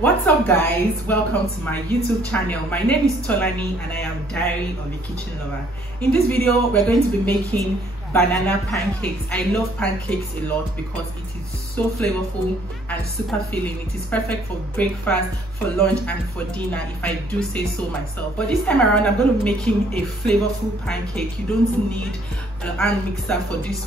What's up guys? Welcome to my YouTube channel. My name is Tolani and I am Diary of a Kitchen Lover. In this video, we're going to be making banana pancakes. I love pancakes a lot because it is so flavorful and super filling. It is perfect for breakfast, for lunch and for dinner if I do say so myself. But this time around, I'm going to be making a flavorful pancake. You don't need a hand mixer for this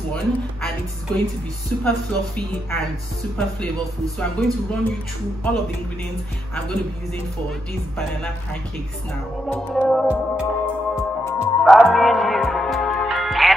one and it is going to be super fluffy and super flavorful. So I'm going to run you through all of the ingredients I'm going to be using for these banana pancakes now.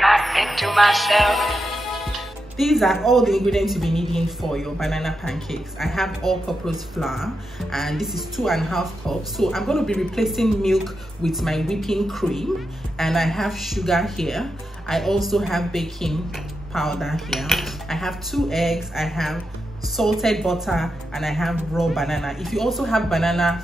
And I think to myself, these are all the ingredients you'll be needing for your banana pancakes. I have all-purpose flour and this is two and a half cups. So i'm going to be replacing milk with my whipping cream and i have sugar here. I also have baking powder here. I have two eggs. I have salted butter and i have raw banana. If you also have banana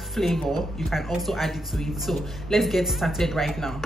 flavor you can also add it to it. So let's get started right now.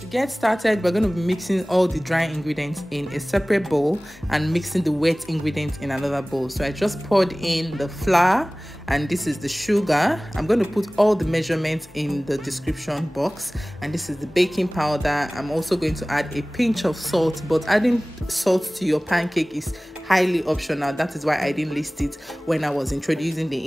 To get started we're going to be mixing all the dry ingredients in a separate bowl and mixing the wet ingredients in another bowl. So i just poured in the flour and this is the sugar. I'm going to put all the measurements in the description box and this is the baking powder. I'm also going to add a pinch of salt but adding salt to your pancake is highly optional. That is why i didn't list it when i was introducing the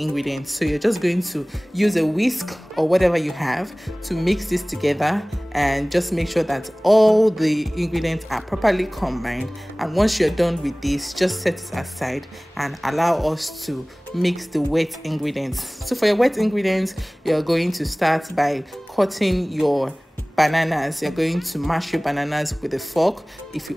ingredients. So you're just going to use a whisk or whatever you have to mix this together and just make sure that all the ingredients are properly combined. And once you're done with this just set it aside and allow us to mix the wet ingredients. So for your wet ingredients you're going to start by cutting your bananas. You're going to mash your bananas with a fork. If you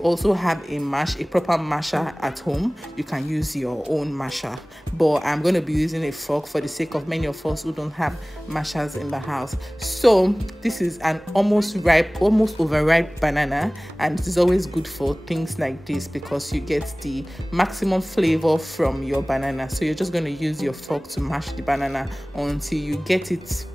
also have a mash a proper masher at home you can use your own masher. But i'm going to be using a fork for the sake of many of us who don't have mashers in the house. So this is an almost ripe almost overripe banana and it is always good for things like this because you get the maximum flavor from your banana. So you're just going to use your fork to mash the banana until you get it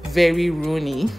very runny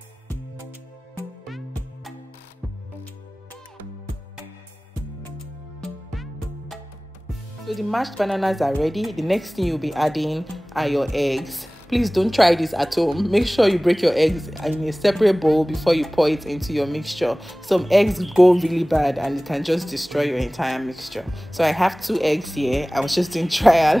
So the mashed bananas are ready. The next thing you'll be adding are your eggs. Please don't try this at home. Make sure you break your eggs in a separate bowl before you pour it into your mixture. Some eggs go really bad and it can just destroy your entire mixture. So I have two eggs here. I was just in trial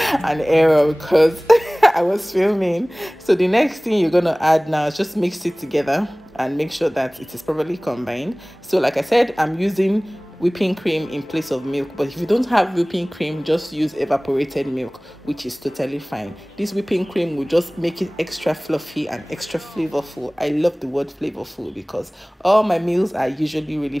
and error because I was filming. So the next thing you're gonna add now is just mix it together and make sure that it is properly combined. So like I said, I'm using whipping cream in place of milk but if you don't have whipping cream just use evaporated milk which is totally fine. This whipping cream will just make it extra fluffy and extra flavorful. I love the word flavorful because all my meals are usually really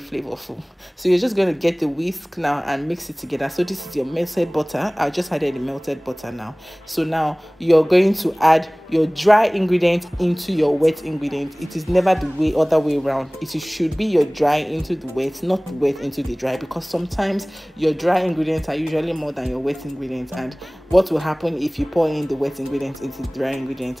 flavorful. So you're just going to get the whisk now and mix it together. So this is your melted butter. I just added the melted butter now. So now you're going to add your dry ingredients into your wet ingredients. It is never the way other way around. It should be your dry into the wet not the wet into dry because sometimes your dry ingredients are usually more than your wet ingredients. And what will happen if you pour in the wet ingredients into the dry ingredients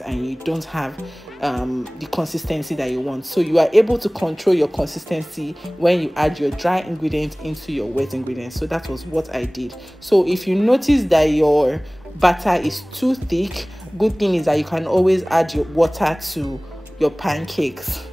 and you don't have um, the consistency that you want? So you are able to control your consistency when you add your dry ingredients into your wet ingredients. So that was what i did. So if you notice that your batter is too thick good thing is that you can always add your water to your pancakes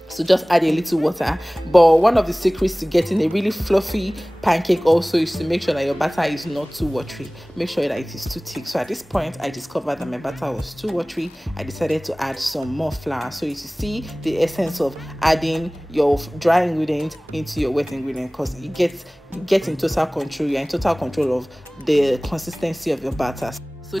so just add a little water. But one of the secrets to getting a really fluffy pancake also is to make sure that your batter is not too watery. Make sure that it is too thick. So at this point i discovered that my batter was too watery. I decided to add some more flour. So you see the essence of adding your dry ingredient into your wet ingredient because it gets it gets in total control. You're in total control of the consistency of your batter so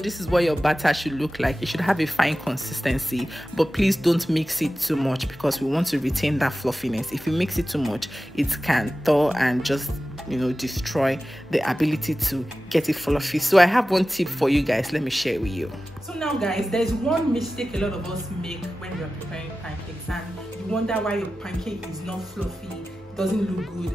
this is what your batter should look like. It should have a fine consistency but please don't mix it too much because we want to retain that fluffiness. If you mix it too much it can thaw and just you know destroy the ability to get it fluffy. So i have one tip for you guys. Let me share with you. So now guys there's one mistake a lot of us make when we're preparing pancakes and you wonder why your pancake is not fluffy doesn't look good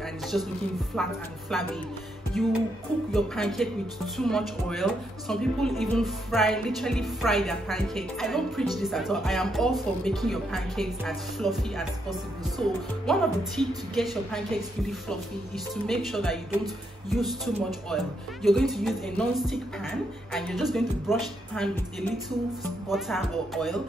and it's just looking flat and flabby you cook your pancake with too much oil. Some people even fry literally fry their pancakes i don't preach this at all. I am all for making your pancakes as fluffy as possible. So one of the tips to get your pancakes really fluffy is to make sure that you don't use too much oil. You're going to use a non-stick pan and you're just going to brush the pan with a little butter or oil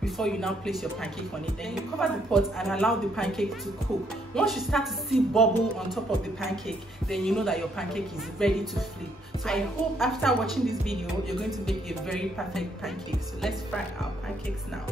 before you now place your pancake on it. Then you cover the pot and allow the pancake to cook. Once you start to see bubble on top of the pancake then you know that your pancake is ready to flip. So i hope after watching this video you're going to make a very perfect pancake. So let's fry our pancakes now.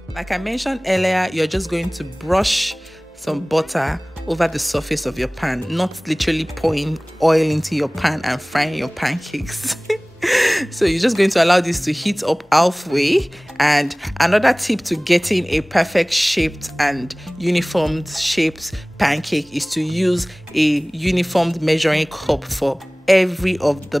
Like i mentioned earlier you're just going to brush some butter over the surface of your pan not literally pouring oil into your pan and frying your pancakes so you're just going to allow this to heat up halfway. And another tip to getting a perfect shaped and uniformed shaped pancake is to use a uniformed measuring cup for every of the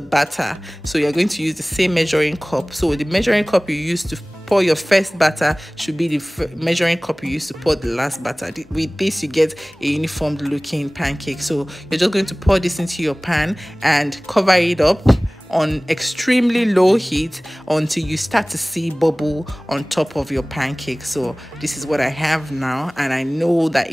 batter. So you're going to use the same measuring cup. So the measuring cup you use to pour your first batter should be the measuring cup you use to pour the last batter. With this you get a uniformed looking pancake. So you're just going to pour this into your pan and cover it up on extremely low heat until you start to see bubble on top of your pancake. So this is what i have now and i know that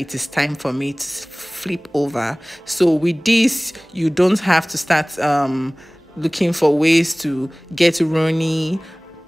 it is time for me to flip over. So with this you don't have to start um, looking for ways to get runny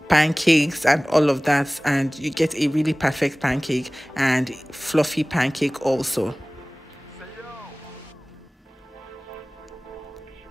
pancakes and all of that and you get a really perfect pancake and fluffy pancake also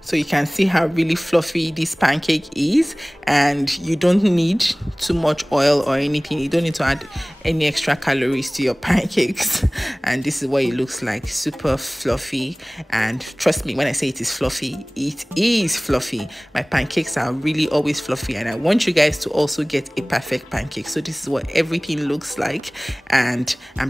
so you can see how really fluffy this pancake is and you don't need too much oil or anything. You don't need to add any extra calories to your pancakes. And this is what it looks like super fluffy. And trust me when i say it is fluffy it is fluffy. My pancakes are really always fluffy and i want you guys to also get a perfect pancake. So this is what everything looks like and i'm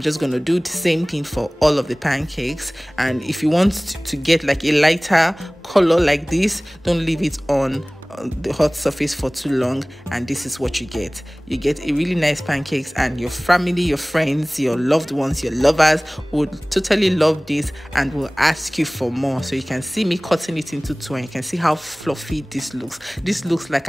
just going to do the same thing for all of the pancakes. And if you want to get like a lighter color like this don't leave it on the hot surface for too long and this is what you get. You get a really nice pancakes and your family your friends your loved ones your lovers would totally love this and will ask you for more. So you can see me cutting it into two and you can see how fluffy this looks. This looks like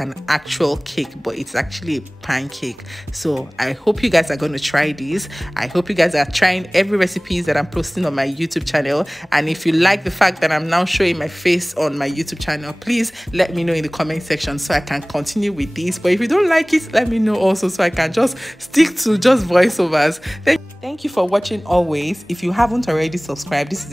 an actual cake but it's actually a pancake. So i hope you guys are going to try this. I hope you guys are trying every recipes that i'm posting on my youtube channel. And if you like the fact that i'm now showing my face on my youtube channel please let me know in the comments comment section so I can continue with this. But if you don't like it, let me know also so I can just stick to just voiceovers. Thank Thank you for watching always. If you haven't already subscribed, this is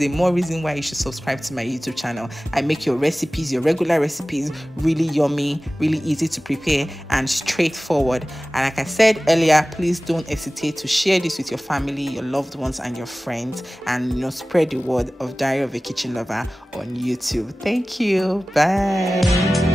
a more reason why you should subscribe to my YouTube channel. I make your recipes, your regular recipes, really yummy, really easy to prepare and straightforward. And like I said earlier, please don't hesitate to share this with your family, your loved ones, and your friends, and you know, spread the word of Diary of a Kitchen Lover on YouTube. Thank you. Bye.